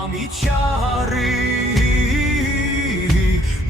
там і чари,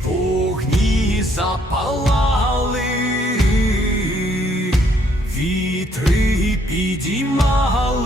вогні запалали, вітри підіймались,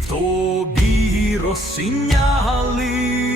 в тобі розсинялись.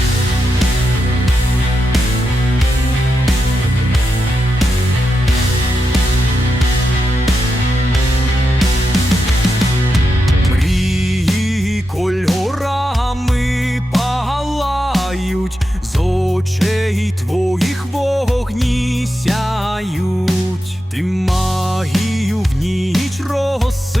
Очей твоїх вогні сяють, ти магію в ніч розсипаєш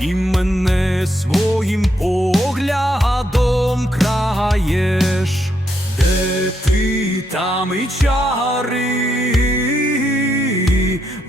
і мене своїм поглядом краєш, де ти там і чари,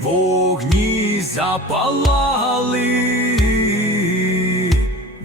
вогні запалали,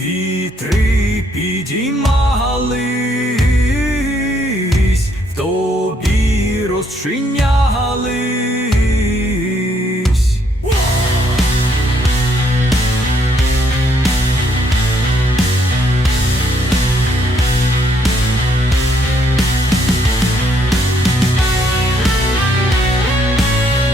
вітри підіймались, тобі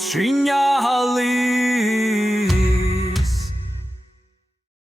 в тобі розчинялись.